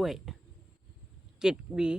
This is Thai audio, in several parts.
กล้วย เจ็ดหวี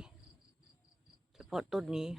เฉพาะต้นนี้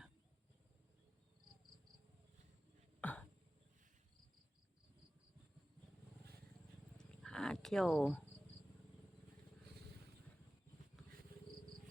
หาเที่ยว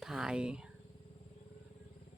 ถ่าย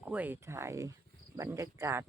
กล้วยถ่าย บรรยากาศ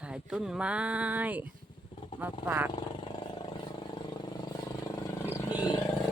ถ่ายต้นไม้ มาฝากพี่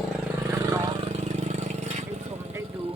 ๆน้องๆได้ชมได้ดู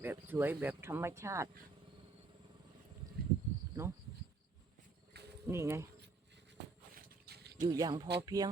แบบส วยแบบธรรมชาติเนาะนี่ไง อยู่อย่างพอเพียง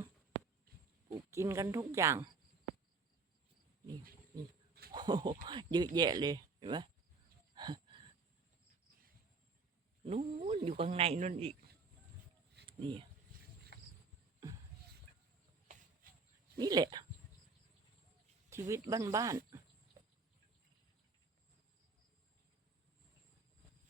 ปลูกกินกันทุกอย่าง นี่นี่โอ้เยอะแยะเลยเห็นไหมนู้นอยู่ข้างในนู่นอีก นี่ นี่แหละ ชีวิตบ้านๆ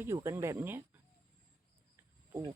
ก็อยู่กันแบบเนี้ยปลูก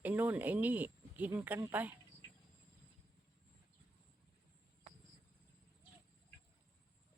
ไอ้โน่นไอ้นี่กินกันไป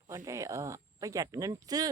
พอได้เออประหยัดเงินซื้อ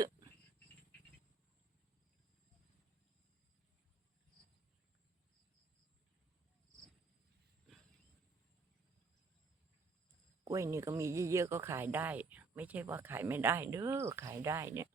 กล้วยนี่ก็มีเยอะๆก็ขายได้ ไม่ใช่ว่าขายไม่ได้เด้อขายได้เนี่ย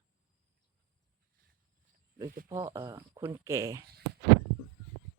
โดยเฉพาะเอ่อคนแก่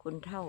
คนเฒ่า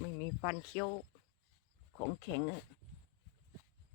ไม่มีฟันเคี้ยวของแข็ง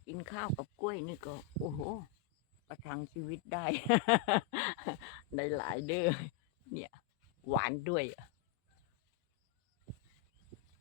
กินข้าวกับกล้วยนี่ก็ โอ้โห ประทังชีวิตได้ ได้หลายเด้อเนี่ย หวานด้วย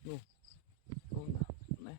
นู่นนะไหม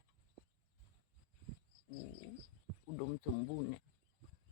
อุดมสมบูรณ์เนี่ย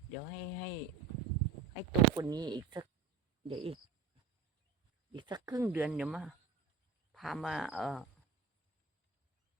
เดี๋ยวให้ให้ ให้โตกว่านี้อีกสัก เดี๋ยวอีก อีกสักครึ่งเดือนเดี๋ยวมา พามา เออ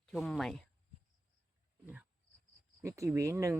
ชมใหม่นี่กี่หวีหนึ่ง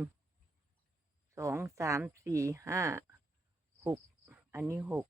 สอง สาม สี่ ห้า หก อันนี้หก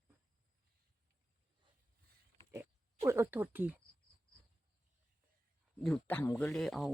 เอ๊ะโอ้ยเอาโทษที อยู่ต่ำก็เลยเอา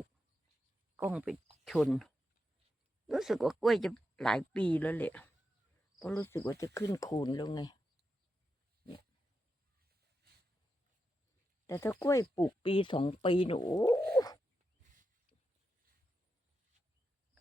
กล้องไปชน รู้สึกว่ากล้วยจะหลายปีแล้วแหละ เพราะรู้สึกว่าจะขึ้นโคนแล้วไงเนี่ยแต่ถ้ากล้วยปลูกปีสองปีเนี่ยโอ้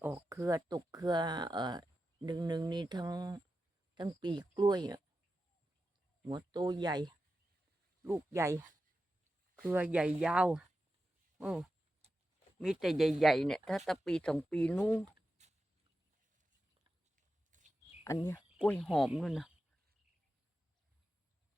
ออกเครือตกเครือเอ่อหนึ่งหนึ่งนี่ทั้งทั้งปีกล้วยอะหัวโตใหญ่ ลูกใหญ่ เครือใหญ่ยาวโอ้มีแต่ใหญ่ๆเนี่ย ถ้าตะปีสองปีนู้นอันเนี้ย กล้วยหอมด้วยนะ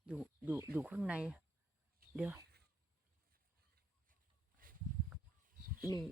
อยู่อยู่อยู่ข้างใน เดี๋ยว นี่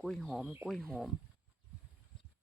กล้วยหอมกล้วยหอม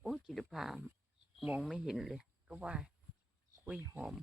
โอ้จิตภามองไม่เห็นเลย ก็ว่ากล้วยหอม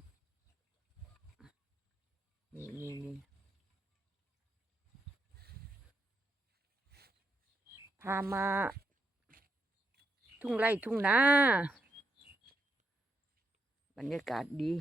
นี่นี่นี่พามาทุ่งไร่ทุ่งนา บรรยากาศดี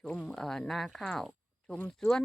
ชมนาข้าว ชมสวน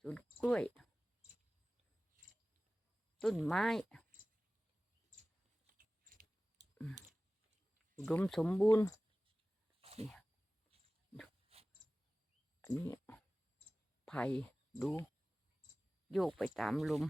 สวนกล้วย ต้นไม้อุดมสมบูรณ์นี่อันนี้ไผ่ดู โยกไปตามลม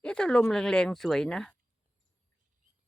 เอ๊ะถ้าลมแรงๆ สวยนะ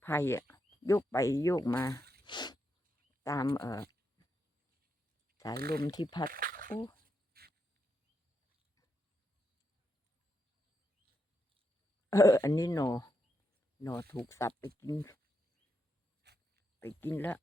ไผ่อะโยกไปโยกมา ตามเอ่อสายลมที่พัดโอ้เออ อันนี้หนอหนอถูกสับไปกิน ไปกินแล้ว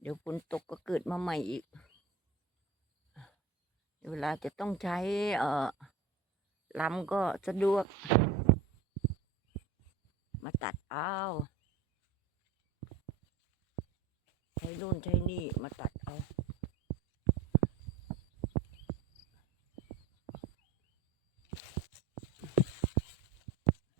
เดี๋ยวฝนตกก็เกิดมาใหม่อีก เวลาจะต้องใช้ เอ่อลำก็สะดวก มาตัดเอาใช้นู่นใช้นี่มาตัดเอา